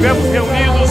estivemos reunidos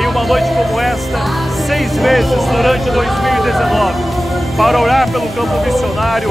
em uma noite como esta, seis vezes durante 2019, para orar pelo campo missionário,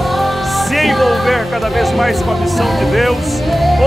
se envolver cada vez mais com a missão de Deus,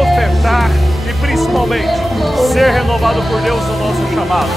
ofertar e principalmente ser renovado por Deus no nosso chamado.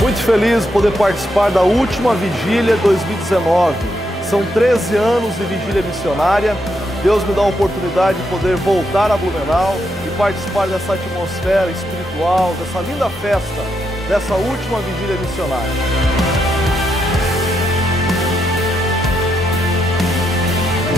Muito feliz poder participar da última vigília 2019. São 13 anos de vigília missionária. Deus me dá a oportunidade de poder voltar a Blumenau e participar dessa atmosfera espiritual, dessa linda festa, dessa última vigília missionária.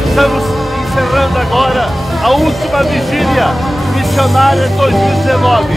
Estamos encerrando agora a última vigília missionária 2019.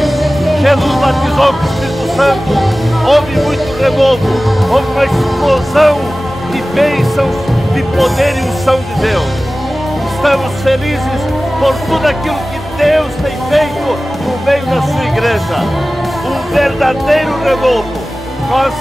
Jesus batizou com o Espírito Santo, houve muito renovo, houve uma explosão de bênçãos, de poder e unção de Deus. Estamos felizes por tudo aquilo que Deus tem feito no meio da sua igreja. Um verdadeiro renovo. Nós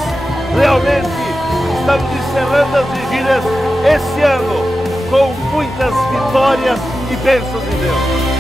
realmente estamos encerrando as vigílias esse ano com muitas vitórias e bênçãos de Deus.